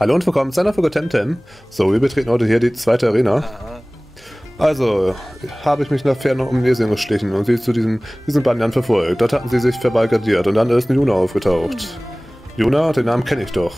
Hallo und willkommen zu einer Folge Temtem. So, wir betreten heute hier die zweite Arena. Also, habe ich mich nach Ferne Omnesien geschlichen und sie zu diesem, diesen Banyan verfolgt. Dort hatten sie sich verbarrikadiert und dann ist eine Juna aufgetaucht. Juna, den Namen kenne ich doch.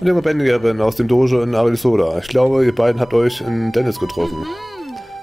Eine junge Bändigerin aus dem Dojo in Arisoda. Ich glaube, ihr beiden habt euch in Dennis getroffen.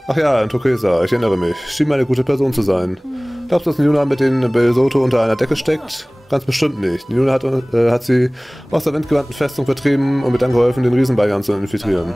Ach ja, in Turquesa, ich erinnere mich. Schien mir eine gute Person zu sein. Glaubst du, dass Juna mit den Belsoto unter einer Decke steckt? Ganz bestimmt nicht. Juna hat, äh, hat sie aus der windgewandten Festung vertrieben und mir dann geholfen, den Riesenbayern zu infiltrieren.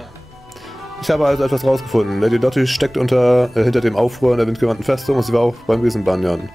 Ich habe also etwas rausgefunden. Lady Dotti steckt unter, äh, hinter dem Aufruhr in der windgewandten Festung und sie war auch beim Riesenbanyan.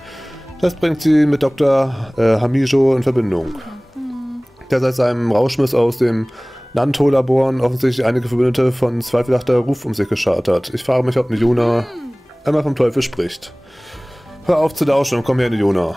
Das bringt sie mit Dr. Äh, Hamijo in Verbindung. Der seit seinem Rauschmiss aus dem Nanto-Laboren offensichtlich einige Verbündete von zweifelhafter Ruf um sich geschart hat. Ich frage mich, ob eine Juna einmal vom Teufel spricht. Hör auf zu lauschen und komm her, Jona.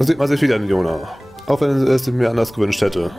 Dann sieht man sich wieder, Jona. Auch wenn es mir anders gewünscht hätte.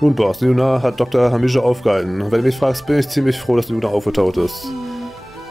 Nun, Boss, Juna hat Dr. Hamische aufgehalten. Wenn du mich fragst, bin ich ziemlich froh, dass Juna aufgetaucht ist.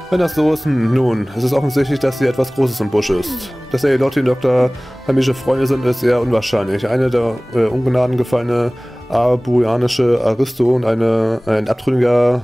Wenn das so ist, hm, nun, es ist offensichtlich, dass sie etwas Großes im Busch ist. Dass der Lotti und Dr. Hamische Freunde sind, ist eher unwahrscheinlich. Eine der äh, Ungnaden gefallene arburianische Aristo und eine, ein abtrünniger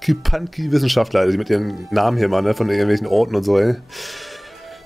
Kipanki-Wissenschaftler, die mit ihren Namen hier mal, ne, von irgendwelchen Orten und so, ey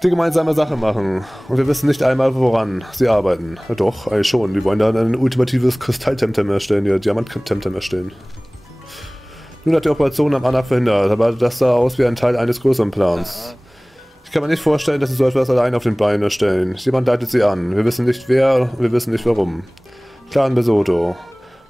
die gemeinsame Sache machen. Und wir wissen nicht einmal, woran sie arbeiten. Ja, doch, eigentlich schon. Die wollen dann ein ultimatives Kristall-Temtem erstellen, ja, Diamant-Temtem erstellen. Nun hat die Operation am Anak verhindert, aber das sah aus wie ein Teil eines größeren Plans. Ich kann mir nicht vorstellen, dass sie so etwas allein auf den Beinen erstellen. Jemand leitet sie an. Wir wissen nicht wer, wir wissen nicht warum. Clan Besoto.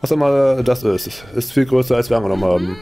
Was immer das ist, ist viel größer als wir angenommen haben.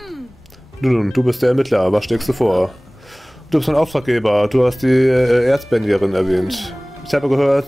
Nun, du bist der Ermittler, was schlägst du vor? Du bist ein Auftraggeber. Du hast die äh, Erzbändigerin erwähnt. Ich habe gehört.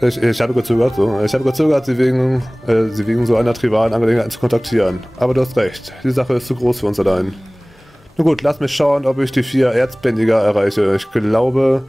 Ich, ich habe gezögert, so. Ich habe gezögert, sie wegen, äh, sie wegen so einer trivialen Angelegenheit zu kontaktieren. Aber du hast recht. Die Sache ist zu groß für uns allein. Na gut, lass mich schauen, ob ich die vier Erzbändiger erreiche. Ich glaube,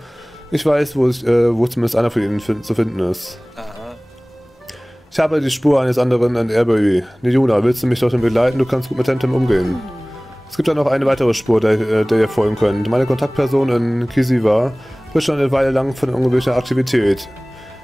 ich weiß, wo, ich, äh, wo zumindest einer von ihnen find, zu finden ist. Ich habe die Spur eines anderen in Erbury. Nijuna, willst du mich dorthin begleiten? Du kannst gut mit Tentem umgehen. Es gibt dann noch eine weitere Spur, der, äh, der ihr folgen könnt. Meine Kontaktperson in Kisiwa wird schon eine Weile lang von ungewöhnlicher Aktivität.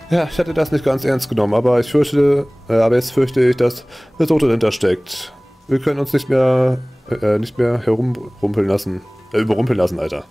Ja, ich hatte das nicht ganz ernst genommen, aber ich fürchte, äh, aber jetzt fürchte ich, dass Risotto dahinter steckt. Wir können uns nicht mehr, äh, nicht mehr herumrumpeln lassen. Äh, überrumpeln lassen, Alter.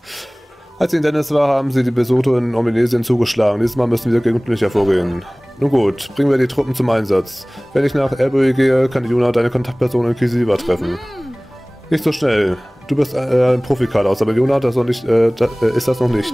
Als sie in Dennis war, haben sie die Besoto in Ominesien zugeschlagen. Dieses Mal müssen wir gründlich hervorgehen. Nun gut, bringen wir die Truppen zum Einsatz. Wenn ich nach Erbury gehe, kann die Juna deine Kontaktperson in Kisiwa treffen. Nicht so schnell. Du bist äh, ein Profi-Carlos, aber Leonard das nicht, äh, da, äh, ist das noch nicht.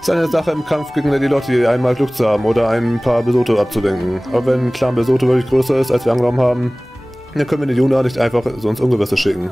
Ist eine Sache im Kampf gegen Lady Lotti, einmal Glück zu haben oder ein paar Besoto abzudenken. Aber wenn Clan Besoto wirklich größer ist, als wir angenommen haben, dann können wir den Juna nicht einfach so ins Ungewisse schicken.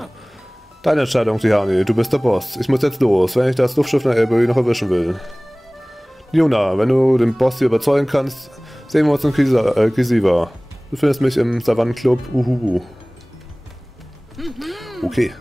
Deine Entscheidung, Tihani. Du bist der Boss. Ich muss jetzt los, wenn ich das Luftschiff nach Elbury noch erwischen will. Juna, wenn du den Boss hier überzeugen kannst, sehen wir uns in Kisa, äh, Kisiva. Du findest mich im Savannen-Club Uhuhu. Mhm. Okay.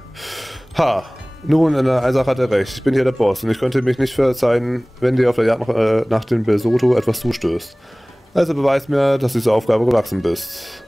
Ha. Nun, in der Sache hat er recht. Ich bin hier der Boss und ich könnte mich nicht verzeihen, wenn dir auf der Jagd noch, äh, nach dem Besoto etwas zustößt. Also beweis mir, dass du dieser Aufgabe gewachsen bist.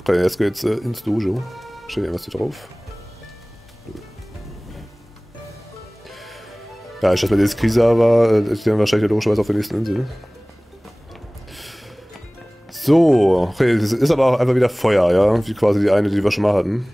Okay, jetzt geht's äh, ins Dojo. Steht irgendwas hier drauf? Ja, ich schätze mal, dieses Kisa war äh, dann wahrscheinlich logischerweise auf der nächsten Insel. So, okay, das ist aber auch einfach wieder Feuer, ja, wie quasi die eine, die wir schon mal hatten.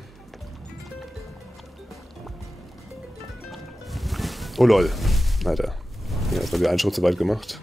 Oh lol. Alter. Ja, erstmal wieder einen Schritt zu weit gemacht.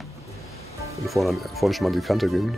Und vorne, vorne schon mal an die Kante gehen.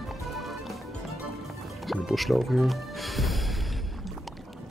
In den Busch laufen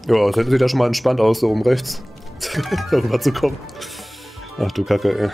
hier. Ja, das sich da schon mal entspannt aus, so oben rechts. Darüber zu kommen. Ach du Kacke, ey.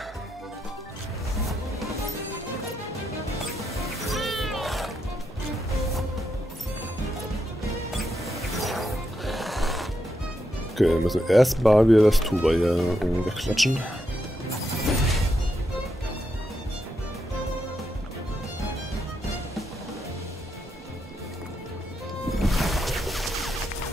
Okay, müssen wir erstmal wieder das Tuba hier äh,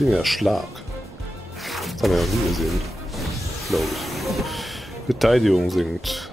Niedriger Schlag. Das haben wir ja nie gesehen. Glaube ich. Verteidigung sinkt.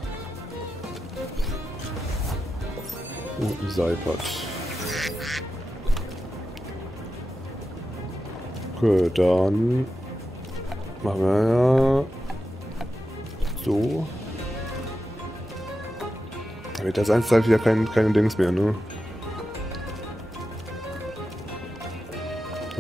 Und Seipad. Okay, dann machen wir so. Mit der 1 halt wieder kein, kein Dings mehr, ne?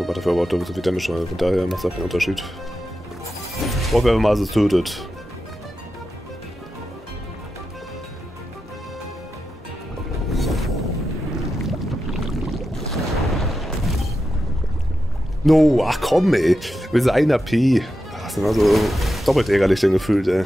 Aber dafür aber auch doppelt so viel Damage, also von daher macht es auch keinen Unterschied. Ob er mal es tötet. No, ach komm ey. Wir sind 1 AP. Das ist immer so doppelt ärgerlich denn gefühlt, ey.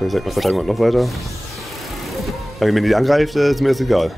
Dann sagt man verteidigen wir noch weiter. Wenn ihr mich nicht angreift, ist mir das egal.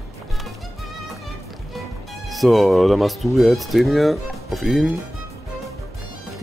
So, dann machst du jetzt den hier auf ihn.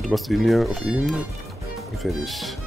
Du machst ihn hier auf ihn. Und fertig.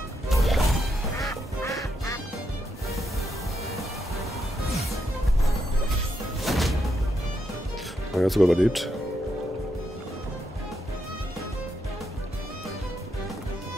Er hat sogar überlebt.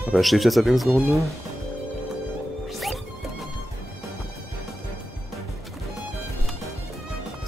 Aber er steht jetzt allerdings eine Runde.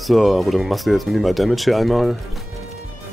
So, aber dann machst du jetzt minimal Damage hier einmal.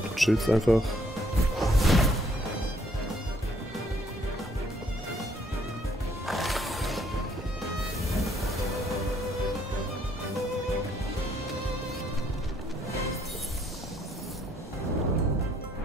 Du chillst einfach.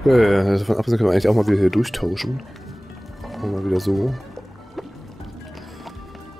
Okay, davon abgesehen können wir eigentlich auch mal wieder hier durchtauschen. Mal wieder so.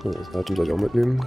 Das Item ich auch mitnehmen.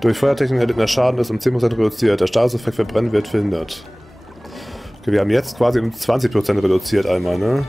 Durch Feuertechnik erlittener Schaden ist um 10% reduziert. Der Statuseffekt Verbrennen wird verhindert. Okay, wir haben jetzt quasi um 20% reduziert einmal, ne?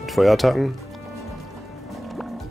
Mit Feuerattacken.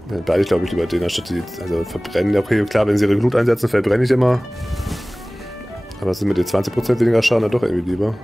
Ja, beide glaube ich lieber den, anstatt die, also verbrennen. Okay, klar, wenn sie ihre Glut einsetzen, verbrenne ich immer. Aber sind mit den 20% weniger Schaden dann doch irgendwie lieber.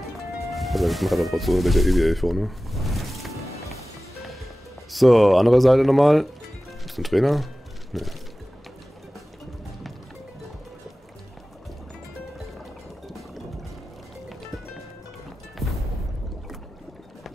Also ich mache aber trotzdem so welche EVA vorne. So, andere Seite nochmal. Ist ein Trainer? Nee.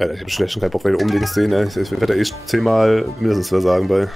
Ja, ich habe schlecht schon keinen Bock, wenn ich unbedingt sehen. Ne? Ich, werde da eh zehnmal mindestens versagen bei.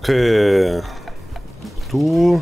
Okay. Du.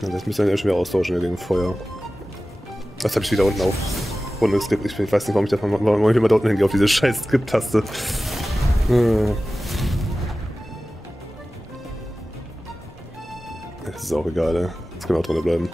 Ja, das müssen wir ja schon wieder austauschen gegen Feuer. Das habe ich wieder unten auf Runde geskippt. Ich, ich weiß nicht, warum ich, da, warum ich immer da unten hingehe, auf diese scheiß Skip-Taste. Hm. Ist auch egal, ne? Jetzt können wir auch drinnen bleiben.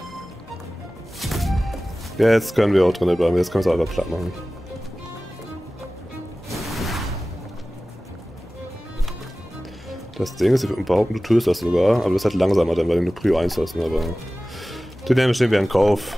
Jetzt können wir auch drinnen bleiben. Jetzt können wir es einfach platt machen. Das Ding ist, ich würde behaupten, du tust das sogar, aber das ist halt langsamer dann, weil du nur Prio 1 hast, ne? aber... Den Damage nehmen wir in Kauf.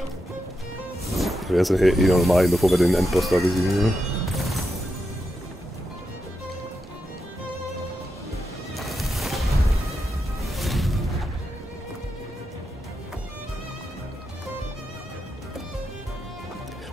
Wir werden es eh nochmal hin, bevor wir den Endboss da besiegen. Ne?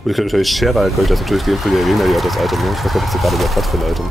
Und ich könnte natürlich Shera, könnte ich das natürlich geben für die Arena, die hat das Item, ne? Ich weiß nicht, was sie gerade überhaupt hat für ein Item.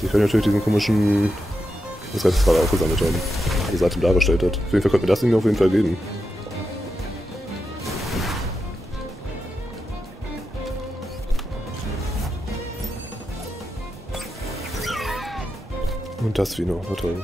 Die können natürlich diesen komischen... Das heißt, gerade aufgesammelt haben. Das Item dargestellt hat. Auf jeden Fall könnte mir das Ding auf jeden Fall geben. Und das Vino, war toll.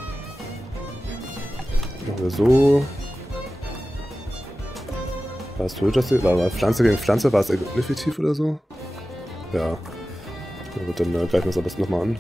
Machen wir so. War es das? War, war Pflanze gegen Pflanze? War es effektiv oder so? Ja. Na gut, dann äh, greifen wir es am besten nochmal an.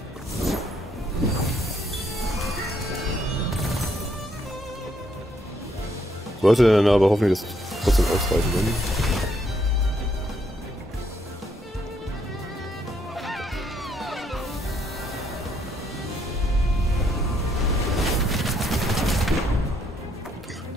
Sollte dann aber hoffentlich das trotzdem ausreichen. Dann.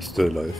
Still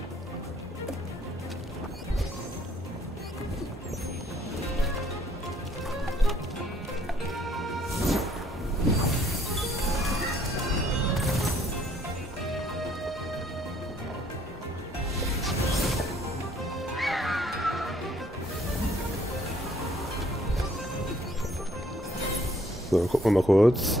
So, dann gucken wir mal kurz,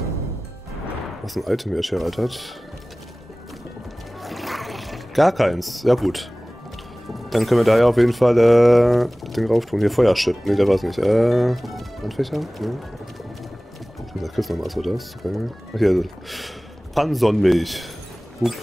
was ein Item hier Sherald hat. Gar keins. Ja gut. Dann können wir da ja auf jeden Fall äh, den rauf tun. Hier Feuerschip. Ne, der war es nicht. Äh, Handfächer? Ne? Da kriegst du noch was, oder das? Okay. Ach hier. Pansonnenmilch. Hup.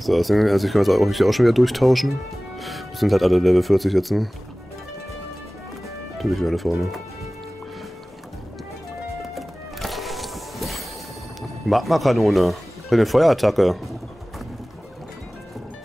So, also ich kann das auch auch schon wieder durchtauschen. Das sind halt alle Level 40 jetzt, ne? Natürlich wieder da vorne. Magma-Kanone. Eine Feuerattacke.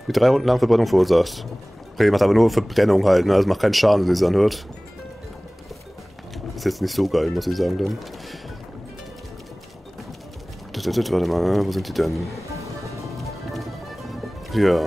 Die drei Runden lang Verbrennung verursacht. Okay, macht aber nur Verbrennung halt, ne? Also macht keinen Schaden, wie es anhört. Ist jetzt nicht so geil, muss ich sagen dann. Warte mal, ne? wo sind die denn? Ja.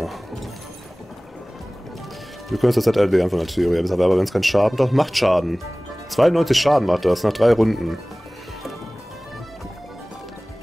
Wir können uns das halt erwehren von der Theorie. Aber wenn es keinen Schaden doch macht Schaden. 92 Schaden macht das nach drei Runden.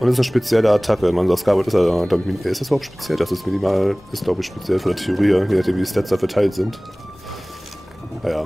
Und es ist eine spezielle Attacke. Man sagt, Scarlet ist, ist das überhaupt speziell? Das ist minimal, ist glaube ich speziell für der Theorie, je nachdem wie die Stats da verteilt sind. Naja.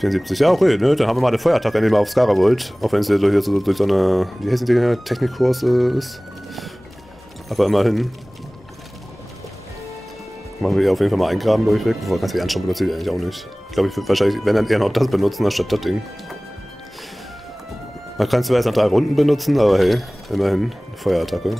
74, ja okay, ne? Dann haben wir mal eine Feuerattacke, indem wir auf Scaravolt, auch wenn es durch, so, durch so eine, wie heißen die Technikkurs äh, ist. Aber immerhin. Machen wir hier auf jeden Fall mal eingraben durchweg. Bevor kannst du die anschauen, benutze ich eigentlich auch nicht. Ich glaube, ich würde wahrscheinlich, wenn dann eher noch das benutzen, anstatt das Ding. Man kann es zwar erst nach drei Runden benutzen, aber hey, immerhin eine Feuerattacke.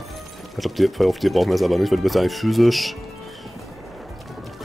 Ich glaube, auf dir brauchen wir es aber nicht, weil du bist eigentlich physisch.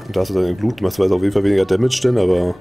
Und da hast du deine Glut, du machst zwar auf jeden Fall weniger Damage denn, aber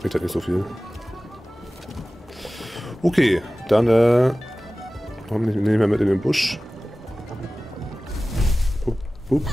bringt halt nicht so viel. Okay, dann äh, warum nicht, nehmen wir mit in den Busch. Upp, upp.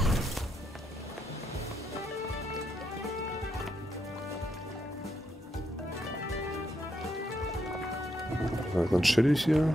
Dann chill ich hier.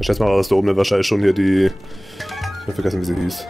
Ich schätze mal, dass da oben wahrscheinlich schon hier die... Ich habe vergessen, wie sie hieß.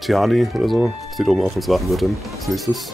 Tiani oder so. Dass die da oben auf uns warten wird dann. Als nächstes.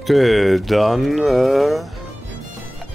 Okay, dann äh,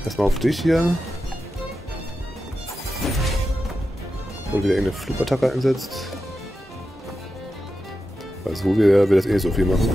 erstmal auf dich hier. Und wieder irgendeine Flugattacke einsetzt. Weiß wo wir, wir das eh so viel machen.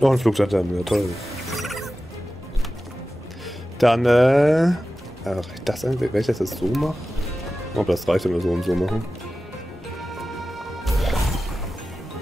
Noch ein Flugsattern, ja toll. Dann, äh... Ach, das wenn ich das jetzt so mache? Ob das reicht, wenn wir so und so machen.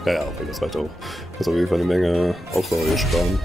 Ja, ja, okay, das reicht auch. Das ist auf jeden Fall eine Menge Ausdauer hier sparen.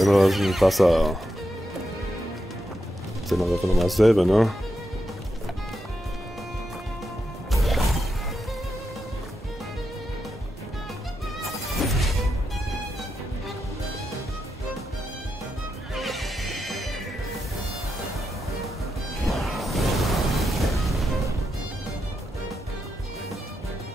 Immer Wasser. Sehen wir einfach nochmal dasselbe, ne?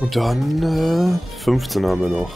Und dann äh, 15 haben wir noch.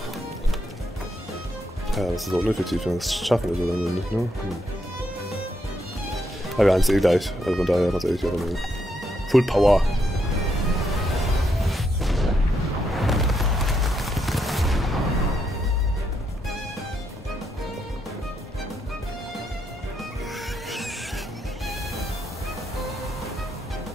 Ja, das ist auch ineffektiv, das schaffen wir so dann nicht, ne? Hm. Aber wir haben es eh gleich, also von daher was ehrlich auch eine Full Power.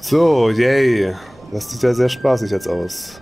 So, yay. Das sieht ja sehr spaßig jetzt aus.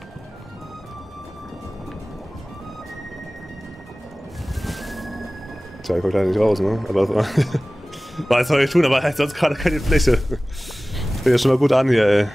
Ich kommt leider nicht raus, ne? Aber was soll ich tun, aber halt sonst gerade keine Fläche. Fängt ja schon mal gut an hier, ey.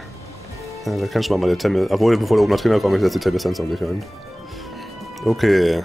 Ja, da kann schon mal meine Tempel. Obwohl, bevor der oben nach Trainer komme, ich setze die Tempel Sensor nicht ein. Okay.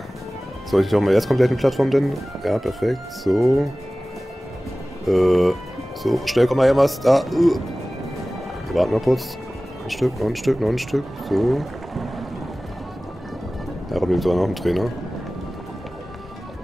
Soll ich doch mal jetzt komplett eine Plattform denn? Ja, perfekt. So. Äh. So, schnell komm mal her, was. Da. Uh. Warten wir kurz. Ein Stück, noch ein Stück, noch ein Stück. So. Ja, Robin sogar noch einen Trainer.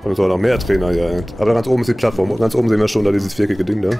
Und es soll noch mehr Trainer, hier. Aber ganz oben ist die Plattform. Und ganz oben sehen wir schon da dieses vierkige Ding da.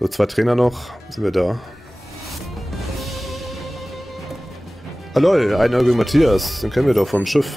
So, zwei Trainer noch. Sind wir da. Ah lol, Einäugel Matthias. Den kennen wir doch vom Schiff.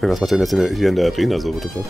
Was macht denn jetzt hier in der Arena so? What the fuck?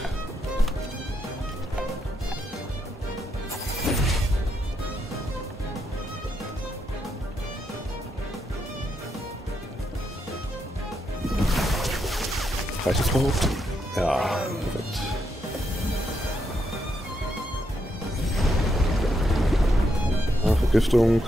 Vergiftung.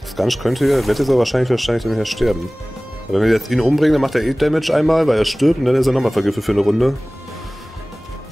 Das Gansch könnte, wird jetzt aber wahrscheinlich, wahrscheinlich dann hier sterben. Aber wenn wir jetzt ihn umbringen, dann macht er eh Damage einmal, weil er stirbt und dann ist er nochmal vergiftet für eine Runde.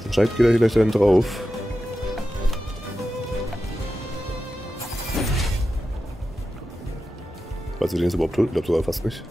Wahrscheinlich geht er hier gleich dann drauf. Weiß ich den jetzt überhaupt? Ich glaube sogar fast nicht.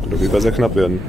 Könnte auf jeden Fall sehr knapp werden.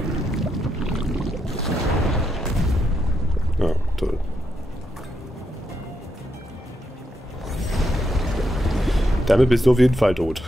Damit bist du auf jeden Fall tot.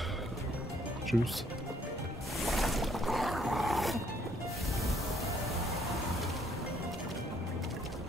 Tschüss.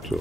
So.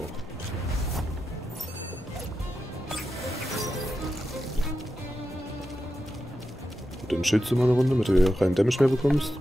Und dann schützt du mal eine Runde, damit du hier keinen Damage mehr bekommst.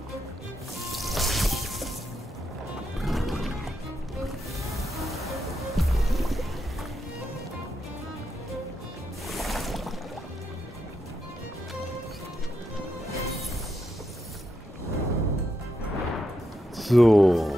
So.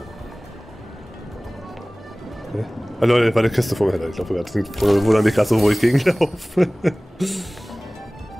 Ja. Ah, Leute, war eine Kiste vor mir. Ich glaube, wo dann nicht gerade so, wo ich gegenlaufe.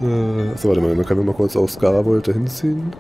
äh, so, warte mal, dann können wir mal kurz auf Scaravolt dahin ziehen.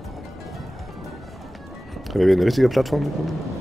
Können wir wieder eine richtige Plattform bekommen?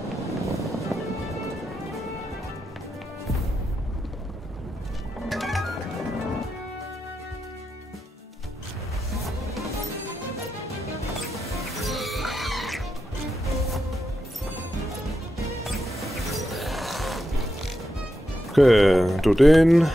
Okay, du den.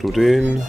Du den.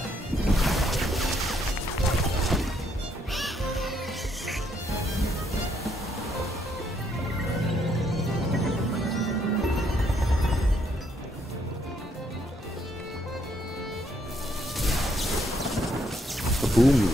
Boom.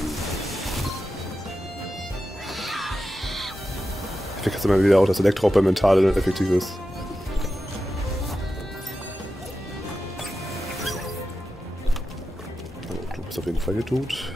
Ich vergesse immer wieder auch, dass Elektro auch bei Mental effektiv ist. Fall getötet.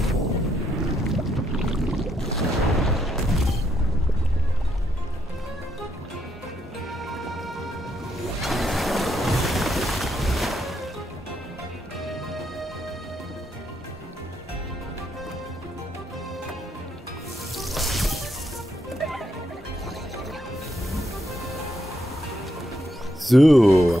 So,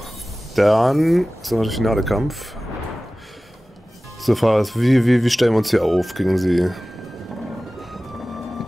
dann ist der finale Kampf. So, Frage wie, wie, wie stellen wir uns hier auf gegen sie?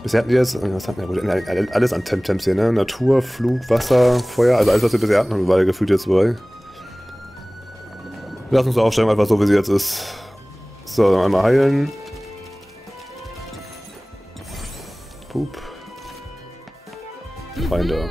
Bisher hatten wir jetzt, was hatten wir, alles an Temtems hier, ne? Natur, Flug, Wasser, Feuer, also alles, was wir bisher hatten, haben wir beide gefühlt jetzt bei. Lass uns aufstellen, einfach so, wie sie jetzt ist. So, dann einmal heilen. Pup. Feinde.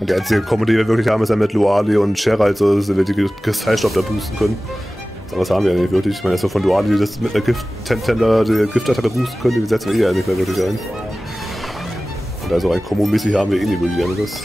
Und die einzige Comedy, die wir wirklich haben, ist ja mit Luali und Gerald, so dass wir die Kristallstoff da boosten können. Was haben wir ja nicht wirklich. Ich meine, erstmal von Duali, die das mit einer Gift-Tender die Giftattacke boosten können, die setzen wir eh ja nicht mehr wirklich ein. Und also ein Kombo-mäßig haben wir eh nicht wirklich anderes.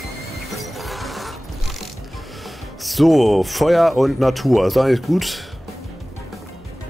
So, Feuer und Natur. Das ist eigentlich gut.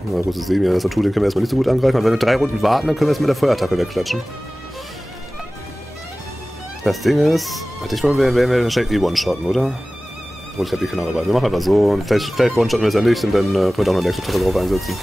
Na gut, das sehen wir. Das Natur, den können wir erstmal nicht so gut angreifen. Aber wenn wir drei Runden warten, dann können wir es mit der Feuerattacke wegklatschen. Das Ding ist, ich wollen wir, werden wir wahrscheinlich eh one-shotten, oder? Obwohl, ich habe die Kanare dabei. Wir machen einfach so und vielleicht, vielleicht one-shotten wir es ja nicht und dann äh, können wir da noch eine extra drauf einsetzen.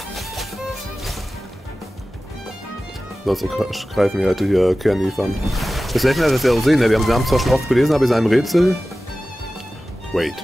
Ansonsten greifen wir halt hier Kernif an. Das helfen wir das ja auch sehen, ne? wir haben den Namen zwar schon oft gelesen, aber in einem Rätsel... Wait.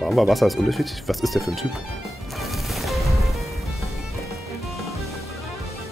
Warum war Wasser als uneffektiv? Was ist der für ein Typ?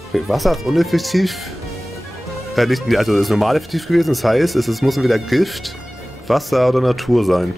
Okay, Wasser ist uneffektiv. Äh, nicht, also das ist normal effektiv gewesen, das heißt, es, es muss entweder Gift, Wasser oder Natur sein.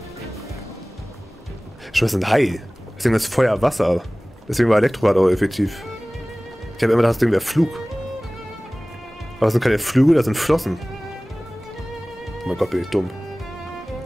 Schon ist ein Hai. Deswegen ist Feuer Wasser. Deswegen war Elektro halt auch effektiv. Ich habe immer gedacht, das Ding wäre Flug. Aber das sind keine Flügel, das sind Flossen. Oh mein Gott, bin ich dumm.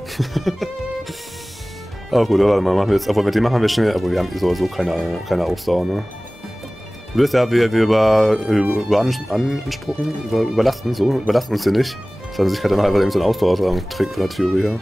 aber gut, warte mal, machen wir jetzt. Obwohl, mit dem machen wir schnell. Aber wir haben sowieso keine, keine Ausdauer, ne? Du wirst ja, wir, wir über, über Ansprüchen, über, überlasten, so, überlasten uns hier nicht. Dass sich halt dann einfach eben so einen Ausdauertrank trinkt von der Theorie her.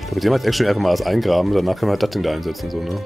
Ich glaube, jemals actually einfach mal das eingraben, danach können wir halt das Ding da einsetzen, so, ne?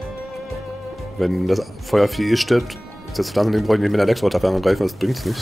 Wenn das Feuervieh eh stirbt, das Pflanzending brauche ich nicht mit einer Elektroattacke angreifen, das bringt's nicht.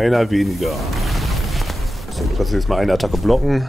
Einer weniger. So, du kannst jetzt mal eine Attacke blocken.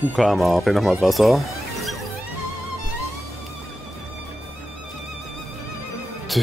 Ukama, okay, nochmal Wasser. Tja,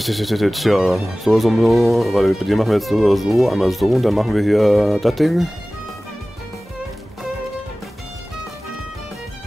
so, so, so, weil bei dir machen wir jetzt so oder so, einmal so und dann machen wir hier das Ding.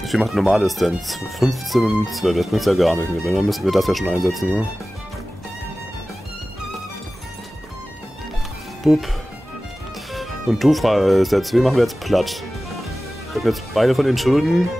Wie viel macht normales denn? 15 und 12, das bringt ja gar nicht mehr. Wenn, dann müssen wir das ja schon einsetzen, ne? Boop. Und du fragst jetzt, wen machen wir jetzt platt? Wir jetzt beide von den Schulden?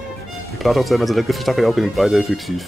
Die Platt auch also der Giftstacke ja auch gegen beide effektiv.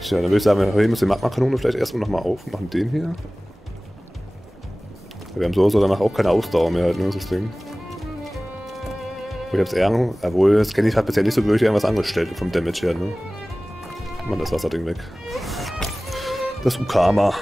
Tja, dann würde ich sagen, wir heben uns die Magma-Kanone vielleicht erstmal nochmal auf und machen den hier. Wir haben so danach auch keine Ausdauer mehr, halt, ne, das Ding. Ich hab's eher, obwohl Scanny hat bisher nicht so wirklich irgendwas angestellt vom Damage her, ne? Mann, das Wasserding weg. Das Ukama.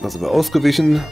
Da sind wir ausgewichen.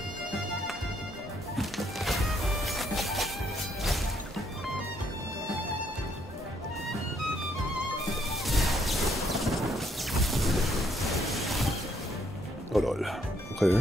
Oh lol. Okay.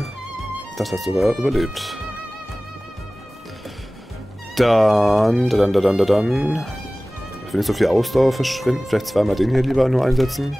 Das hast du sogar überlebt. Dann, dann, dann, dann, dann. Ich will nicht so viel Ausdauer verschwinden. Vielleicht zweimal den hier lieber nur einsetzen.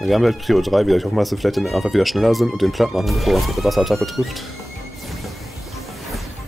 Wir haben halt Prio 3 wieder. Ich hoffe mal, dass wir vielleicht dann einfach wieder schneller sind und den platt machen, bevor er uns mit der Wasserattacke trifft.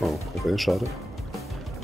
Oh, okay, schade.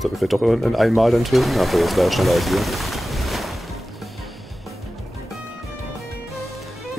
Sollten wir vielleicht doch in einmal dann töten? Ach, das war ja schneller als wir.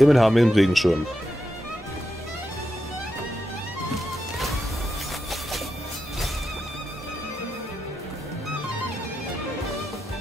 Immerhin haben wir einen Regenschirm.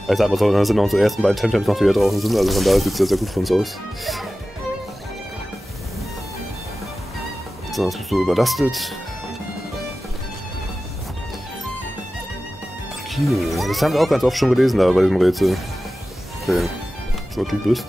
Sag mal so, dann sind noch unsere ersten beiden Tempems noch, die hier draußen sind, also von daher sieht es ja sehr gut für uns aus. So, das bist du überlastet. Kino. Das haben wir auch ganz oft schon gelesen da bei diesem Rätsel. Okay. So, du bist.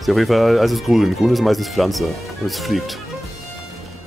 Ist auf jeden Fall, also ist grün. Grün ist meistens Pflanze. Und es fliegt.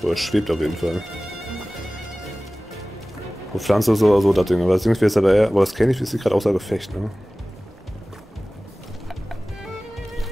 Oder es schwebt auf jeden Fall. Und Pflanze so oder so, das Ding. Aber das Ding ist jetzt aber eher, aber das kenne ich, ist gerade außer Gefecht, ne?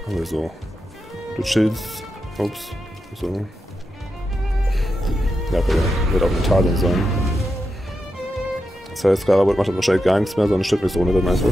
Aber so. Du chillst. Ups. So. Ja, okay, wird auch Italien sein. Das heißt, Garabot macht dann wahrscheinlich gar nichts mehr, sondern stirbt nicht so ohne dann einfach.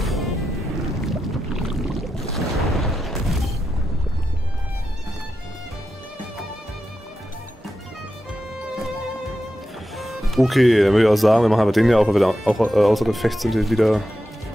Okay, dann würde ich auch sagen, wir machen aber den hier auch, weil wir auch äh, außer Gefecht sind wieder.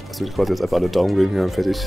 Also wir quasi jetzt einfach alle Daumen gehen hier fertig.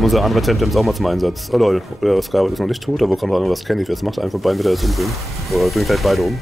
Unser andere Tempems auch mal zum Einsatz. Oh lol, oder Skyward ist noch nicht tot, aber wo kommt noch was Kenny jetzt macht? Einen von beiden wird er umbringen. Oder bringt vielleicht beide um.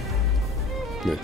Nee.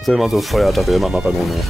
Das ist immer so Feuerattacke, immer mal Kanone.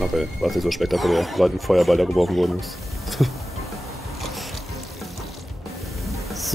Okay, war es nicht so spektakulär, weil ein Feuerball da geworfen worden ist.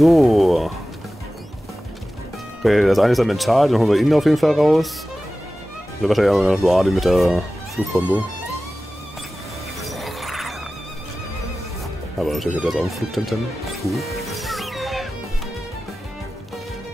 So. Okay, das eine ist ja mental, dann holen wir ihn auf jeden Fall raus. Oder wahrscheinlich auch noch Luadi mit der Flugkombo. Aber natürlich hat er jetzt auch einen Flugtemtem. Cool.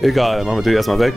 Egal, machen wir den erstmal weg.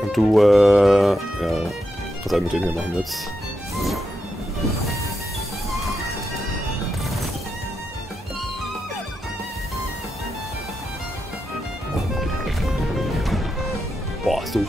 Und du, äh, ja, was soll ich mit denen hier machen jetzt?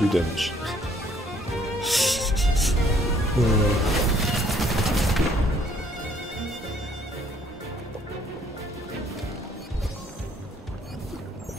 Viel Damage.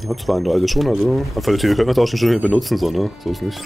Ja, 32 schon, also. Einfach die können wir auch schon schön benutzen, so, ne? So ist nicht.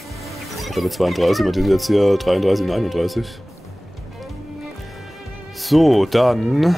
Ich habe 32, man sind jetzt hier 33 und 31. So, dann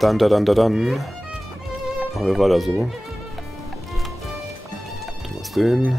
Dann, da, dann, da, dann. Machen wir weiter so. Du machst den.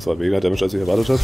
Das war weniger Damage, als ich erwartet habe.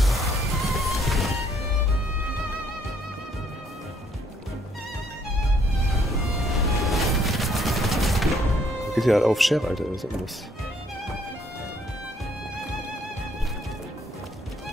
Geht ja auf Share, Alter, was ist das?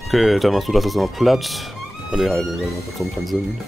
Okay, dann machst du das jetzt noch platt. Oh ne, halt, das macht keinen Sinn.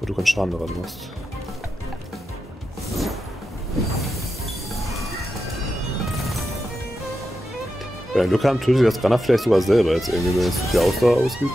Wo du keinen Schaden daran machst. Wenn Glück haben, tötet das Granat vielleicht sogar selber jetzt irgendwie, wenn es viel Ausdauer ausgibt.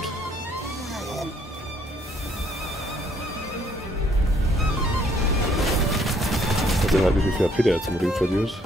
Ich weiß halt nicht, wie viel AP der jetzt unbedingt verliert.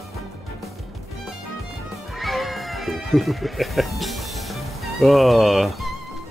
oh.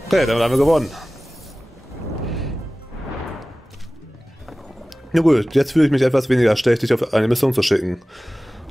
Okay, damit haben wir gewonnen. Na gut, jetzt fühle ich mich etwas weniger schlecht, dich auf eine Mission zu schicken.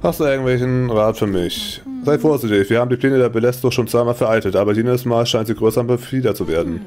Hast du irgendwelchen Rat für mich? Sei vorsichtig, wir haben die Pläne der Belesto schon zweimal vereitet, aber jedes Mal scheint sie größer und perfider zu werden.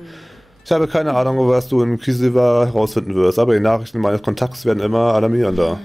Ich habe keine Ahnung, was du in Kisiva herausfinden wirst, aber die Nachrichten meines Kontakts werden immer alarmierender.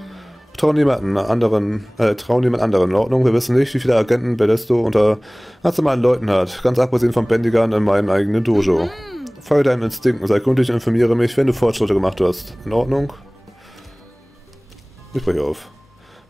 Trau niemanden anderen, äh, trau niemand anderen. In Ordnung, wir wissen nicht, wie viele Agenten Belesto unter nationalen Leuten hat, ganz abgesehen von Bendigern in meinem eigenen Dojo. Folge deinem Instinkt und sei gründlich und informiere mich, wenn du Fortschritte gemacht hast. In Ordnung? Ich breche auf.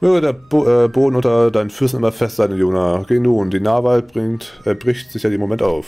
Möge der Bo äh, Boden unter deinen Füßen immer fest sein, Juna. Geh nun, die Nahwald bringt, äh, bricht sich ja im Moment auf.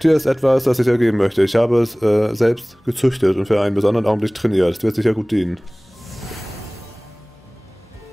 Hier ist etwas, das ich dir geben möchte. Ich habe es äh, selbst gezüchtet und für einen besonderen Augenblick trainiert. Es wird sicher gut dienen.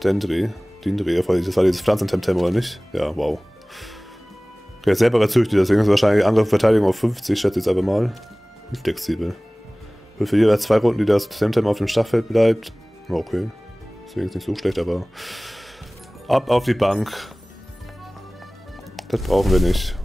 Dendri. Dindri, das war dieses Pflanzentemtem, oder nicht? Ja, wow. Der ist selber gezüchtet, deswegen ist wahrscheinlich andere Verteidigung auf 50, schätze ich jetzt einfach mal. Flexibel. Für jeder zwei Runden, die das Temtem auf dem Stachfeld bleibt. Okay. Deswegen ist nicht so schlecht, aber ab auf die Bank. Das brauchen wir nicht.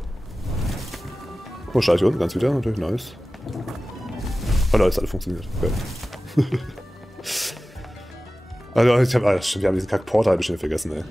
Oh, scheiße, unten ganz wieder. Natürlich nice. Oh, nice, alles funktioniert. Okay. also, ich habe ah, stimmt, wir haben diesen Kack-Portal bestimmt vergessen, ey.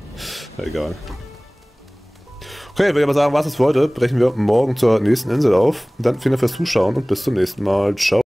Na, egal. Okay, würde ich aber sagen, was es wollte, brechen wir morgen zur nächsten Insel auf. Dann vielen Dank fürs Zuschauen und bis zum nächsten Mal. Ciao.